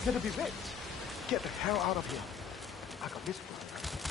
I'm gonna be rich. Get the hell out of here. I got this one.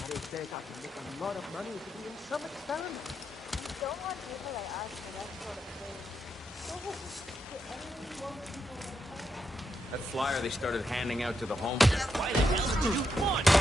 And it says I can make a lot of money if you do some experiment. You don't want people like us for that sort of thing. That flyer they started handing out to the homeless. Why the hell did you want? I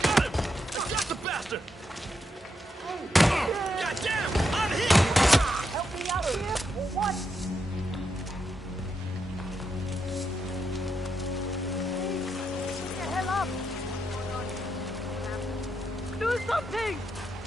got him! I got the bastard! God damn! I'm hit! Help me out here, what? Something!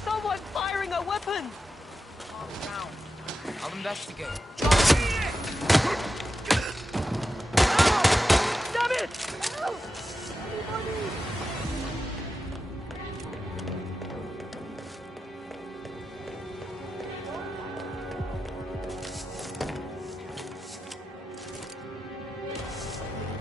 Someone's firing a weapon! Calm down. I'll investigate. Damn it!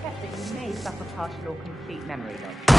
Professor, you may suffer partial or complete memory loss.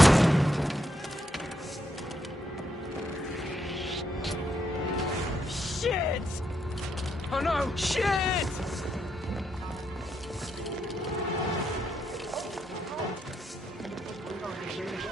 Oh no! Shit!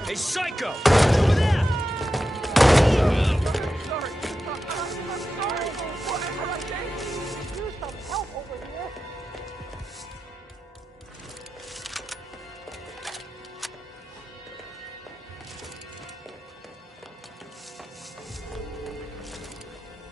Hey, psycho!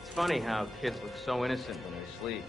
It's funny how kids look so innocent when they sleep.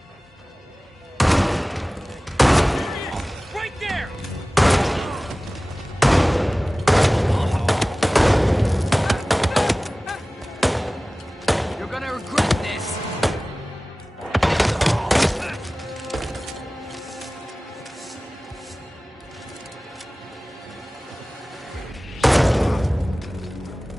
Right there!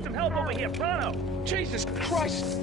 Need some help over here, pronto! Jesus Christ!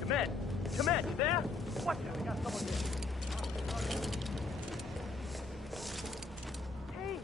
Come in! Come in, you there? Watch out, I got someone here. Hey!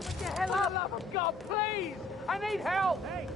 Get the hell up! love of God, please! I need help! Hey!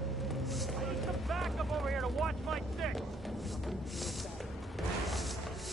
I need some backup over here to watch my six!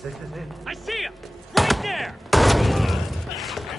This is it. I see him! Right there!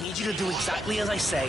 I need you to do exactly as I say.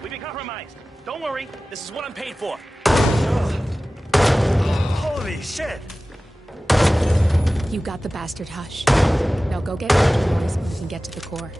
We've been compromised. Don't worry, this is what I'm paid for. Holy shit! You got the bastard hush. Now go get the noise and we can get to the core.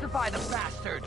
Pacify the bastard!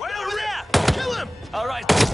There! Kill him! All right.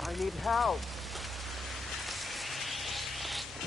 Shit! I need help.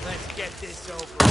Let's get this over.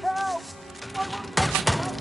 Help! I want help!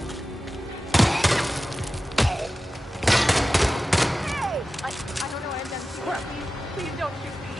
Hey! I, I don't know what I've done to you. Please, please don't shoot me.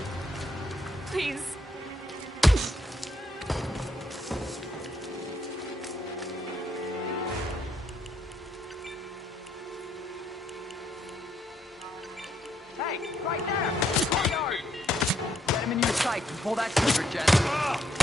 Please. Pull that trigger, Jen.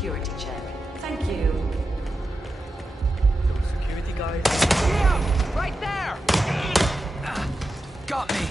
Security check. Thank you. Those security guys. Yeah! Right there! Got me!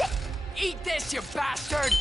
Eat this, you bastard!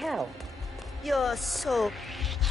Hell? You're so.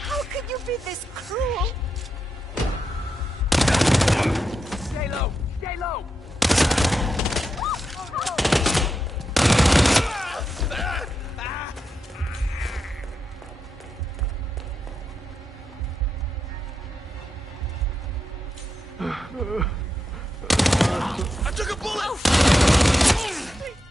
How could you be this cruel? Stay low! Stay low!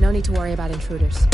No need to worry about intruders.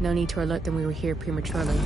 No need to alert them we were here prematurely.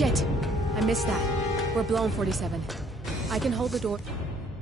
Shit! I missed that. We're blown 47. I can hold the door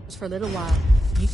for a little while. You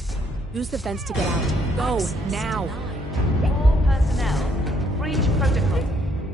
use the vents to get out. Go now. All personnel, breach protocol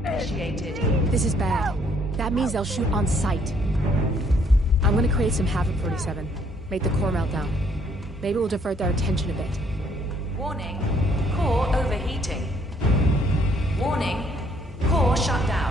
initiated. This is bad. That means they'll shoot on sight. I'm gonna create some havoc 47. Make the core melt down. Maybe we'll divert their attention a bit. Warning, core overheating. Warning, core shut down.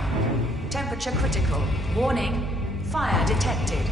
Temperature critical. Warning, fire detected.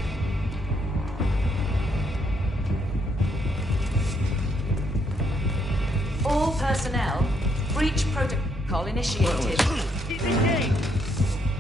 All personnel, breach protocol initiated. He's engaged.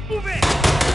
Move in.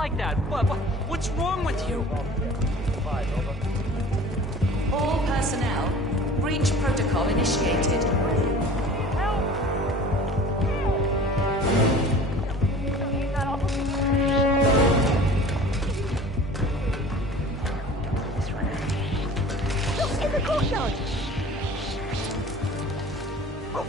like that. What, what, what's wrong with you? All personnel, breach protocol initiated.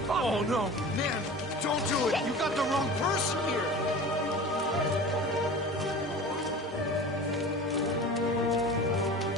Oh no, man, don't do it. You got the wrong person here.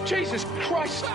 Jesus Christ!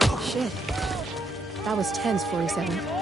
Oh, shit. That was tense, 47.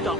队长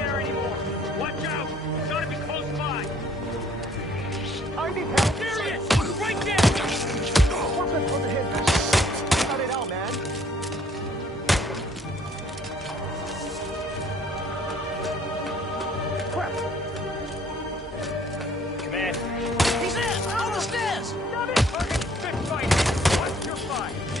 Stop it, this fucking fight! What's your fight?